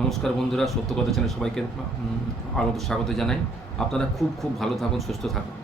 নমস্কার বন্ধুরা, সত্য কথা চ্যানেল সবাইকে আগত স্বাগত জানাই। আপনারা খুব খুব ভালো থাকুন, সুস্থ থাকুন।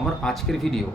আমার আজকের ভিডিও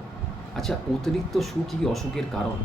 আচ্ছা অতিরিক্ত সুখ কি অসুখের কারণ?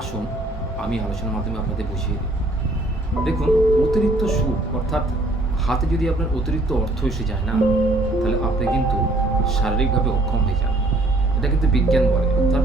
আসুন, আমি আলোচনার মাধ্যমে আপনাদের বুঝিয়ে দিই। দেখুন, অতিরিক্ত সুখ, অর্থাৎ হাতে যদি আপনার অতিরিক্ত অর্থ এসে যায় না, তাহলে আপনি কিন্তু শারীরিকভাবে অক্ষম হয়ে যান। এটা কিন্তু বিজ্ঞান বলে। অর্থাৎ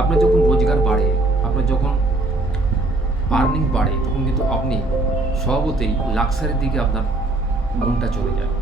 আপনার যখন রোজগার বাড়ে, আপনার যখন আর্নিং বাড়ে, তখন কিন্তু আপনি স্বভাবতেই লাক্সারির দিকে আপনার মনটা চলে যায়।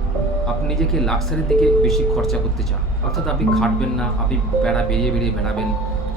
আপনি নিজেকে লাক্সারির দিকে বেশি খরচা করতে চান। অর্থাৎ আপনি খাটবেন না, আপনি বেড়া বেরিয়ে বেরিয়ে বেড়াবেন,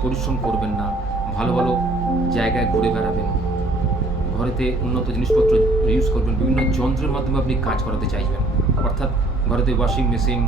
পরিশ্রম করবেন না, ভালো ভালো জায়গায় ঘুরে বেড়াবেন, ঘরেতে উন্নত জিনিসপত্র ইউজ করবেন, বিভিন্ন যন্ত্রের মাধ্যমে আপনি কাজ করাতে চাইবেন। অর্থাৎ ঘরেতে ওয়াশিং মেশিন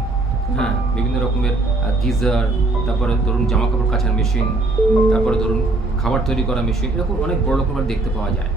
হ্যাঁ বিভিন্ন রকমের গিজার, তারপরে ধরুন জামা কাপড় কাচার মেশিন তারপরে ধরুন খাবার তৈরি করা মেশিন এরকম অনেক বড় রকমের দেখতে পাওয়া যায়।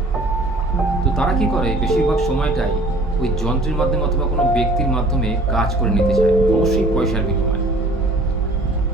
তো তারা কি করে? বেশিরভাগ সময়টাই ওই যন্ত্রের মাধ্যমে অথবা কোনো ব্যক্তির মাধ্যমে কাজ করে নিতে চায়, অবশ্যই পয়সার বিনিময়ে।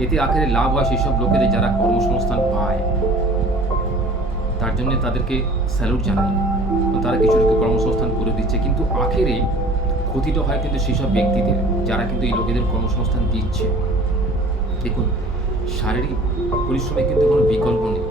এতে আখেরে লাভ হয় সেসব লোকেদের যারা কর্মসংস্থান পায়। তার জন্য তাদেরকে স্যালুট জানায়। তারা কিছু কর্মসংস্থান করে দিচ্ছে, কিন্তু আখেরে ক্ষতিটা হয় কিন্তু সেসব ব্যক্তিদের, যারা কিন্তু এই লোকেদের কর্মসংস্থান দিচ্ছে। দেখুন, শারীরিক পরিশ্রমে কিন্তু কোনো বিকল্প নেই।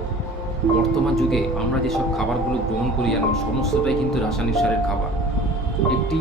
বর্তমান যুগে আমরা যেসব খাবারগুলো গ্রহণ করি আমি সমস্তটাই কিন্তু রাসায়নিক সারের খাবার। একটি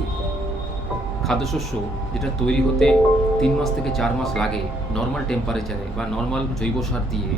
খাদ্যশস্য যেটা তৈরি হতে তিন মাস থেকে চার মাস লাগে নর্মাল টেম্পারেচারে বা নর্মাল জৈব সার দিয়ে,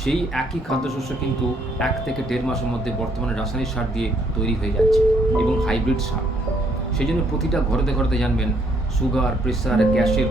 সেই একই খাদ্যশস্য কিন্তু এক থেকে দেড় মাসের মধ্যে বর্তমানে রাসায়নিক সার দিয়ে তৈরি হয়ে যাচ্ছে এবং হাইব্রিড সার। সেই জন্য প্রতিটা ঘরেতে ঘরেতে জানবেন, সুগার, প্রেসার, গ্যাসের,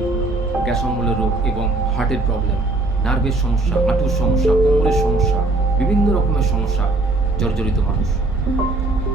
গ্যাস অম্বলের রোগ এবং হার্টের প্রবলেম, নার্ভের সমস্যা, হাঁটুর সমস্যা, কোমরের সমস্যা, বিভিন্ন রকমের সমস্যা, জর্জরিত মানুষ।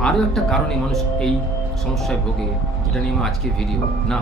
আরও একটা কারণে মানুষ এই সমস্যায় ভোগে, যেটা নিয়ে আমার আজকের ভিডিও, না,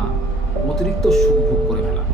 অতিরিক্ত সুখ ভোগ করে ফেলা।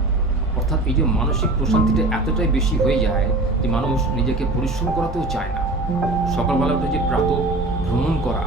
অর্থাৎ এই যে মানসিক প্রশান্তিটা এতটাই বেশি হয়ে যায় যে মানুষ নিজেকে পরিশ্রম করাতেও চায় না। সকালবেলা উঠে যে প্রাত ভ্রমণ করা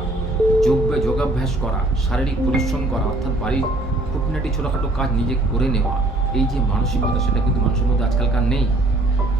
যোগ যোগাভ্যাস করা, শারীরিক পরিশ্রম করা, অর্থাৎ বাড়ির খুঁটিনাটি ছোটোখাটো কাজ নিজে করে নেওয়া, এই যে মানসিকতা, সেটা কিন্তু মানুষের মধ্যে আজকালকার নেই।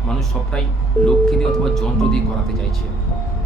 মানুষ সবটাই লক্ষ্যে দিয়ে অথবা যন্ত্র দিয়ে করাতে চাইছে।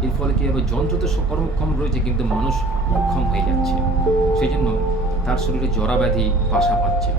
এর ফলে কী হবে? যন্ত্র তো কর্মক্ষম রয়েছে, কিন্তু মানুষ অক্ষম হয়ে যাচ্ছে। সেই জন্য তার শরীরে জরাব্যাধি, বাসা বাঁধছে।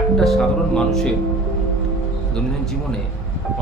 একটা সাধারণ মানুষের দৈনন্দিন জীবনে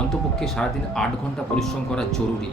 অন্তপক্ষে সারাদিন আট ঘণ্টা পরিশ্রম করা জরুরি।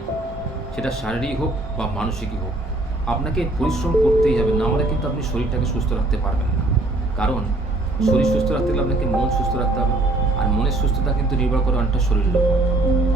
সেটা শারীরিক হোক বা মানসিকই হোক। আপনাকে পরিশ্রম করতেই হবে না হলে কিন্তু আপনি শরীরটাকে সুস্থ রাখতে পারবেন না। কারণ শরীর সুস্থ রাখতে গেলে আপনাকে মন সুস্থ রাখতে হবে, আর মনের সুস্থতা কিন্তু নির্ভর করে অনেকটা শরীরের উপর।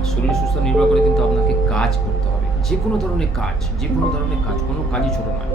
আর শরীরের সুস্থতা নির্ভর করে কিন্তু আপনাকে কাজ করতে হবে। যে কোনো ধরনের কাজ, যে কোনো ধরনের কাজ, কোনো কাজই ছোটো নয়।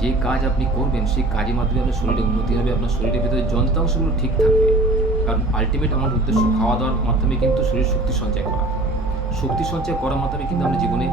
যে কাজ আপনি করবেন, সেই কাজের মাধ্যমে আপনার শরীরে উন্নতি হবে, আপনার শরীরের ভিতরে যন্ত্রাংশগুলো ঠিক থাকবে। কারণ আলটিমেট আমার উদ্দেশ্য খাওয়া দাওয়ার মাধ্যমে কিন্তু শরীর শক্তি সঞ্চয় করা। শক্তি সঞ্চয় করার মাধ্যমে কিন্তু আমরা জীবনে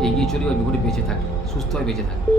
এগিয়ে চলি বা জীবনে বেঁচে থাকি, সুস্থ হয়ে বেঁচে থাকি।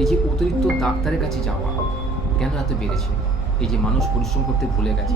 এই যে অতিরিক্ত ডাক্তারের কাছে যাওয়া, কেন এত বেড়েছে? এই যে মানুষ পরিশ্রম করতে ভুলে গেছে।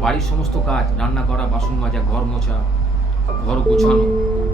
বাড়ির সমস্ত কাজ, রান্না করা, বাসন মাজা, ঘর মোছা, ঘর গোছানো,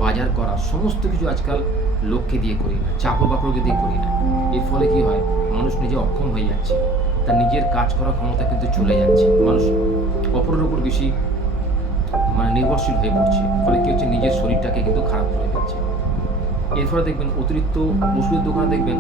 বাজার করা, সমস্ত কিছু আজকাল লোককে দিয়ে করি না চাকর বাকরকে দিয়ে করি না। এর ফলে কি হয়? মানুষ নিজে অক্ষম হয়ে যাচ্ছে। তার নিজের কাজ করার ক্ষমতা কিন্তু চলে যাচ্ছে। মানুষ অপরের উপর বেশি মানে নির্ভরশীল হয়ে পড়ছে। ফলে কি হচ্ছে? নিজের শরীরটাকে কিন্তু খারাপ করে ফেলছে। এর ফলে দেখবেন অতিরিক্ত ওষুধের দোকানে দেখবেন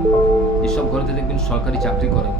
যেসব ঘরেতে দেখবেন সরকারি চাকরি করেন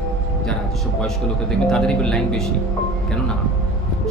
যারা যেসব বয়স্ক লোকের দেখবেন তাদের এবার লাইন বেশি। কেননা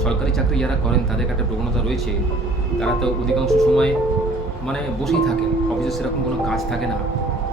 সরকারি চাকরি যারা করেন, তাদের একটা প্রবণতা রয়েছে। তারা তো অধিকাংশ সময় মানে বসেই থাকেন। অফিসে সেরকম কোনো কাজ থাকে না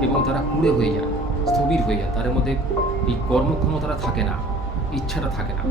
এবং তারা কুড়ে হয়ে যায় স্থবির হয়ে যায় তাদের মধ্যে এই কর্মক্ষমতাটা থাকে না। ইচ্ছাটা থাকে না।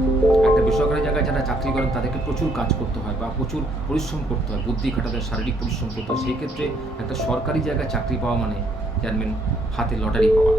একটা বেসরকারি জায়গায় যারা চাকরি করেন, তাদেরকে প্রচুর কাজ করতে হয় বা প্রচুর পরিশ্রম করতে হয়, বুদ্ধি খাটাতে, শারীরিক পরিশ্রম করতে হয়। সেই ক্ষেত্রে একটা সরকারি জায়গায় চাকরি পাওয়া মানে জানবেন হাতে লটারি পাওয়া।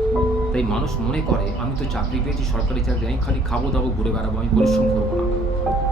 তাই মানুষ মনে করে, আমি তো চাকরি পেয়েছি, সরকারি চাকরি, আমি খালি খাব দাবো, ঘুরে বেড়াবো, আমি পরিশ্রম করব না।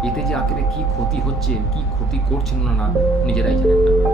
এতে যে আখেরে কী ক্ষতি হচ্ছে, কী ক্ষতি করছেন না নিজেরাই জানেন না।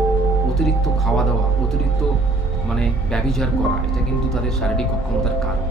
অতিরিক্ত খাওয়া দাওয়া, অতিরিক্ত মানে ব্যবিচার করা, এটা কিন্তু তাদের শারীরিক অক্ষমতার কারণ।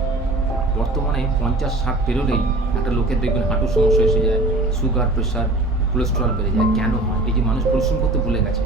বর্তমানে পঞ্চাশ ষাট পেরোলেই একটা লোকের দেখবেন হাঁটুর সমস্যা এসে যায় সুগার প্রেশার কোলেস্ট্রল বেড়ে যায়, কেন হয়? এই যে মানুষ পরিশ্রম করতে ভুলে গেছে।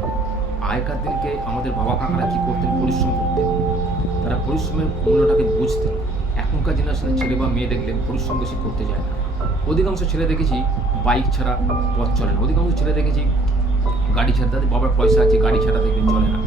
আগেকার দিনকে আমাদের বাবা কাকারা কী করতেন? পরিশ্রম করতেন। তারা পরিশ্রমের মূল্যটাকে বুঝতেন। এখনকার জেনারেশনের ছেলে বা মেয়ে দেখলেন পরিশ্রম বেশি করতে যায় না। অধিকাংশ ছেলে দেখেছি বাইক ছাড়া পথ চলে না। অধিকাংশ ছেলে দেখেছি গাড়ি ছাড়া, তাদের বাবার পয়সা আছে, গাড়ি ছাড়া দেখবেন চলে না।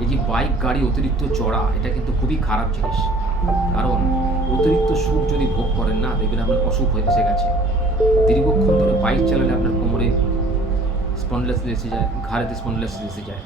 এই যে বাইক গাড়ি অতিরিক্ত চড়া, এটা কিন্তু খুবই খারাপ জিনিস। কারণ অতিরিক্ত সুখ যদি ভোগ করেন না, দেখবেন আপনার অসুখ হয়ে এসে গেছে। দীর্ঘক্ষণ ধরে বাইক চালালে আপনার কোমরে স্পন্ডলেসিস এসে যায়, ঘাড়েতে স্পন্ডলেসিস এসে যায়।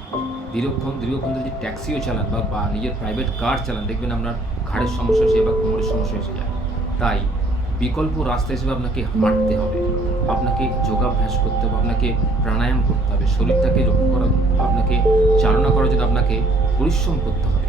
দীর্ঘক্ষণ দীর্ঘক্ষণ ধরে যদি ট্যাক্সিও চালান বা বা নিজের প্রাইভেট কার চালান, দেখবেন আপনার ঘাড়ের সমস্যা এসে বা কোমরের সমস্যা এসে যায়। তাই বিকল্প রাস্তা হিসেবে আপনাকে হাঁটতে হবে। আপনাকে যোগাভ্যাস করতে হবে, আপনাকে প্রাণায়াম করতে হবে, শরীরটাকে রক্ষা করা আপনাকে চালনা করার জন্য আপনাকে পরিশ্রম করতে হবে।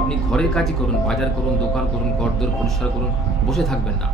আপনি ঘরের কাজই করুন, বাজার করুন, দোকান করুন, ঘরদোর পরিষ্কার করুন, বসে থাকবেন না।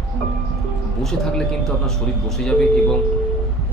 বসে থাকলে কিন্তু আপনার শরীর বসে যাবে এবং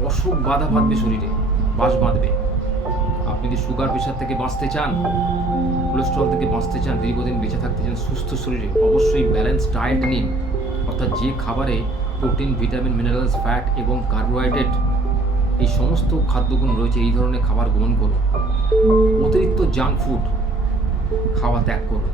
অসুখ বাধা বাঁধবে শরীরে, বাস বাঁধবে। আপনি যদি সুগার, প্রেশার থেকে বাঁচতে চান কোলেস্ট্রল থেকে বাঁচতে চান, দীর্ঘদিন বেঁচে থাকতে চান, সুস্থ শরীরে, অবশ্যই ব্যালেন্স ডায়েট নিন। অর্থাৎ যে খাবারে প্রোটিন ভিটামিন মিনারেলস ফ্যাট এবং কার্বোহাইড্রেট এই সমস্ত খাদ্যগুণ রয়েছে, এই ধরনের খাবার গ্রহণ করুন। অতিরিক্ত জাঙ্ক ফুড খাওয়া ত্যাগ করুন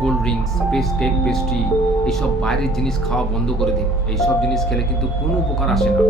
cold drinks, paste cake, pastry, এইসব বাইরের জিনিস খাওয়া বন্ধ করে দিন। এইসব জিনিস খেলে কিন্তু কোনো উপকার আসে না।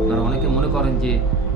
আপনারা অনেকে মনে করেন যে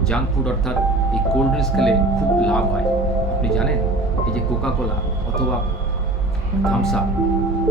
জাঙ্ক ফুড অর্থাৎ এই কোল্ড ড্রিঙ্কস খেলে খুব লাভ হয়। আপনি জানেন? এই যে কোকা কোলা অথবা থামস আপ,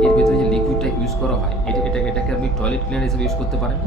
এর ভেতরে যে লিকুইডটা ইউজ করা হয়, এটা এটা, এটাকে আপনি টয়লেট ক্লিনার হিসেবে ইউজ করতে পারেন।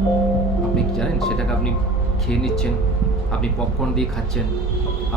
আপনি জানেন? সেটাকে আপনি খেয়ে নিচ্ছেন, আপনি পপকর্ন দিয়ে খাচ্ছেন,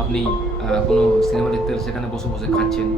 আপনি কোনো সিনেমা দেখতে সেখানে বসে বসে খাচ্ছেন।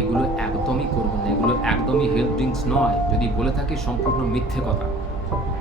এগুলো একদমই করবেন না, এগুলো একদমই হেলথ ড্রিঙ্কস নয়। যদি বলে থাকে সম্পূর্ণ মিথ্যে কথা।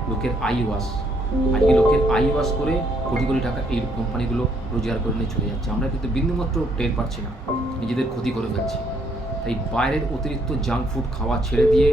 লোকের আই ওয়াশ আজকে লোকের আই ওয়াশ করে কোটি কোটি টাকা এই কোম্পানিগুলো রোজগার করে নিয়ে চলে যাচ্ছে। আমরা কিন্তু বিন্দুমাত্র টের পাচ্ছি না, নিজেদের ক্ষতি করে ফেলছি। তাই বাইরের অতিরিক্ত জাঙ্ক ফুড খাওয়া ছেড়ে দিয়ে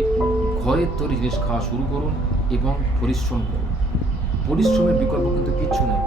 ঘরের তৈরি জিনিস খাওয়া শুরু করুন এবং পরিশ্রম করুন। পরিশ্রমের বিকল্প কিন্তু কিচ্ছু নেই।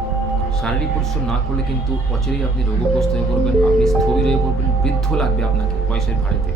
শারীরিক পরিশ্রম না করলে কিন্তু অচেরেই আপনি রোগগ্রস্ত হয়ে পড়বেন, আপনি স্থবির হয়ে পড়বেন, বৃদ্ধ লাগবে আপনাকে পয়সার ভাড়িতে।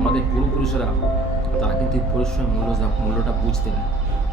আমাদের পূর্বপুরুষেরা তারা কিন্তু পরিশ্রমের মূল্য মূল্যটা বুঝতেন,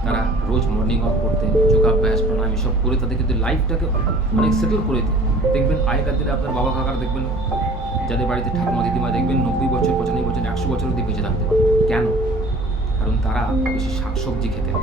তারা রোজ মর্নিং ওয়াক করতেন, যোগাভ্যাস, প্রাণায়াম এসব করে তাদের কিন্তু লাইফটাকে অনেক সেটেল করে দেখবেন আগেকার দিনে আপনার বাবা কাকার দেখবেন, যাদের বাড়িতে ঠাকুমা, দিদিমা দেখবেন, নব্বই বছর, পঁচানব্বই বছর, একশো বছর অব্দি বেঁচে থাকতে কেন? কারণ তারা বেশি শাকসবজি খেতেন।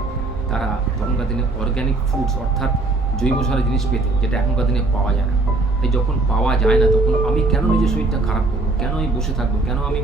তারা তখনকার দিনে অর্গ্যানিক ফুডস অর্থাৎ জৈব সারের জিনিস পেতে, যেটা এখনকার দিনে পাওয়া যায় না। তাই যখন পাওয়া যায় না, তখন আমি কেন নিজের শরীরটা খারাপ করব? কেন আমি বসে থাকব? কেন আমি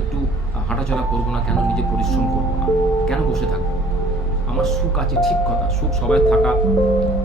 একটু হাঁটাচলা করব না? কেন নিজে পরিশ্রম করব না? কেন বসে থাকব? আমার সুখ আছে ঠিক কথা, সুখ সবাই থাকা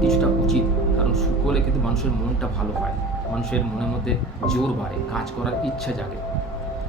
কিছুটা উচিত, কারণ সুখ হলে কিন্তু মানুষের মনটা ভালো হয়। মানুষের মনের মধ্যে জোর বাড়ে, কাজ করার ইচ্ছা জাগে।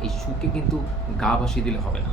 এই সুখকে কিন্তু গা ভাসিয়ে দিলে হবে না।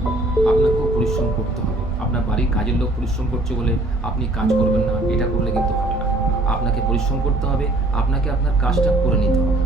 আপনাকেও পরিশ্রম করতে হবে। আপনার বাড়ির কাজের লোক পরিশ্রম করছে বলে আপনি কাজ করবেন না, এটা করলে কিন্তু হবে না। আপনাকে পরিশ্রম করতে হবে, আপনাকে আপনার কাজটা করে নিতে হবে।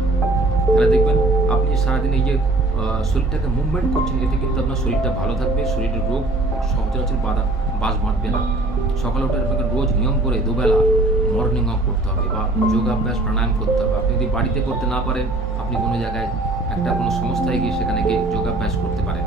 তাহলে দেখবেন, আপনি সারাদিন এই যে শরীরটাকে মুভমেন্ট করছেন, এতে কিন্তু আপনার শরীরটা ভালো থাকবে, শরীরের রোগ সচরাচর বাধা, বাস বাঁধবে না। সকালে উঠে আপনাকে রোজ নিয়ম করে দুবেলা মর্নিং ওয়াক করতে হবে বা যোগাভ্যাস, প্রাণায়াম করতে হবে। আপনি যদি বাড়িতে করতে না পারেন, আপনি কোনো জায়গায়, একটা কোনো সংস্থায় গিয়ে সেখানে গিয়ে যোগাভ্যাস করতে পারেন।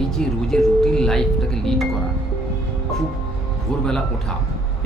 এই যে রোজের রুটিন লাইফটাকে লিড করা, খুব ভোরবেলা ওঠা,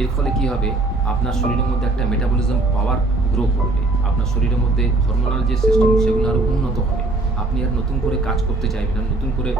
এর ফলে কি হবে? আপনার শরীরের মধ্যে একটা মেটাবলিজম পাওয়ার গ্রো করবে। আপনার শরীরের মধ্যে হরমোনাল যে সিস্টেম সেগুলো আরও উন্নত হবে। আপনি আর নতুন করে কাজ করতে চাইবেন আর নতুন করে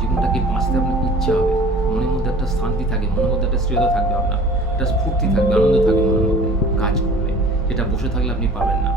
জীবনটাকে বাঁচতে আপনার ইচ্ছা হবে। মনের মধ্যে একটা শান্তি থাকে, মনের মধ্যে একটা স্থিরতা থাকবে আপনার। একটা স্ফূর্তি থাকবে, আনন্দ থাকবে মনের মধ্যে। কাজ করলে যেটা বসে থাকলে আপনি পাবেন না।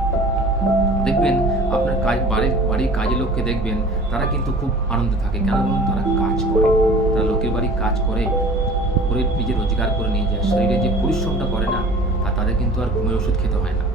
দেখবেন, আপনার কাজ, বাড়ির বাড়ির কাজের লোককে দেখবেন, তারা কিন্তু খুব আনন্দে থাকে। কেন? বলুন তারা কাজ করে। তারা লোকের বাড়ি কাজ করে। করে নিজে রোজগার করে নিয়ে যায়। শরীরে যে পরিশ্রমটা করে না, তা তাদের কিন্তু আর ঘুমের ওষুধ খেতে হয় না।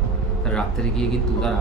তারা রাত্রে গিয়ে কিন্তু তারা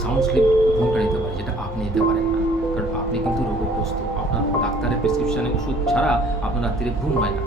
সাউন্ড স্লিপ ঘুমটা নিতে পারে, যেটা আপনি নিতে পারেন না। কারণ আপনি কিন্তু রোগগ্রস্ত। আপনার ডাক্তারের প্রেসক্রিপশানে ওষুধ ছাড়া আপনার রাত্রে ঘুম হয় না।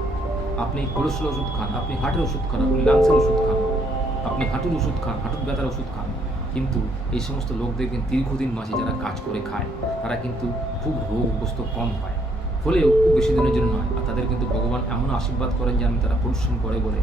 আপনি কোলেস্ট্রল ওষুধ খান, আপনি হার্টের ওষুধ খান, আপনি লাংসের ওষুধ খান, আপনি হাঁটুর ওষুধ খান, হাঁটুর ব্যথার ওষুধ খান। কিন্তু এই সমস্ত লোক দেখবেন দীর্ঘদিন মাসে যারা কাজ করে খায়, তারা কিন্তু খুব রোগগ্রস্ত কম হয়। হলেও খুব বেশি দিনের জন্য নয়। আর তাদের কিন্তু ভগবান এমন আশীর্বাদ করেন যে আমি তারা পরিশ্রম করে বলে।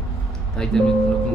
তাই তেমনি কোনো রকম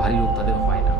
ভারী রোগ তাদের হয় না।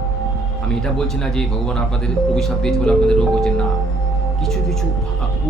আমি এটা বলছি না যে ভগবান আপনাদের অভিশাপ দিয়েছে বলে আপনাদের রোগ হচ্ছে। না, কিছু কিছু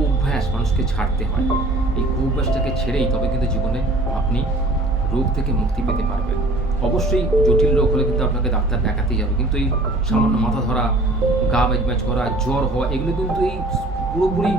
অভ্যাস মানুষকে ছাড়তে হয়। এই কুঅভ্যাসটাকে ছেড়েই তবে কিন্তু জীবনে আপনি রোগ থেকে মুক্তি পেতে পারবেন। অবশ্যই জটিল রোগ হলে কিন্তু আপনাকে ডাক্তার দেখাতেই যাবে। কিন্তু এই সামান্য মাথা ধরা, গা ম্যাচ করা, জ্বর হওয়া, এগুলো কিন্তু এই পুরোপুরি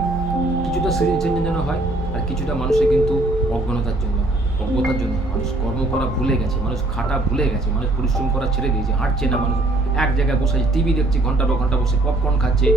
কিছুটা শরীর জন্য যেন হয়, আর কিছুটা মানুষের কিন্তু অজ্ঞতার জন্য অজ্ঞতার জন্য। মানুষ কর্ম করা ভুলে গেছে, মানুষ খাটা ভুলে গেছে, মানুষ পরিশ্রম করা ছেড়ে দিয়েছে, হাঁটছে না মানুষ। এক জায়গায় বসে আছে, টিভি দেখছে, ঘণ্টা পর ঘণ্টা বসে পপকর্ন খাচ্ছে।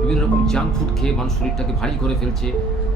বিভিন্ন রকম জাঙ্ক ফুড খেয়ে মানুষ শরীরটাকে ভারী করে ফেলছে।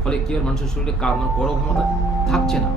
ফলে কী হয়, মানুষের শরীরে মানে ক্ষমতা থাকছে না।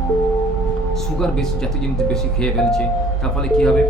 সুগার বেশি, জাতীয় জিনিস বেশি খেয়ে ফেলছে। তার ফলে কী হবে?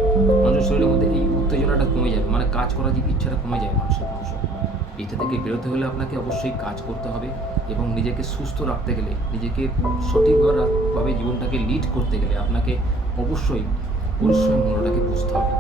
মানুষের শরীরের মধ্যে এই উত্তেজনাটা কমে যাবে। মানে কাজ করার যে ইচ্ছাটা কমে যায় মানুষের মানুষের। এটা থেকে বেরোতে হলে আপনাকে অবশ্যই কাজ করতে হবে। এবং নিজেকে সুস্থ রাখতে গেলে, নিজেকে সঠিকভাবে জীবনটাকে লিড করতে গেলে আপনাকে অবশ্যই পরিশ্রমের মূল্যটাকে বুঝতে হবে।